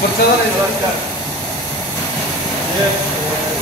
Fırçalar arkadaşlar. Evet.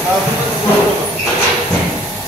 Kartımız doğru.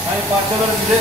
Hani parçaları bize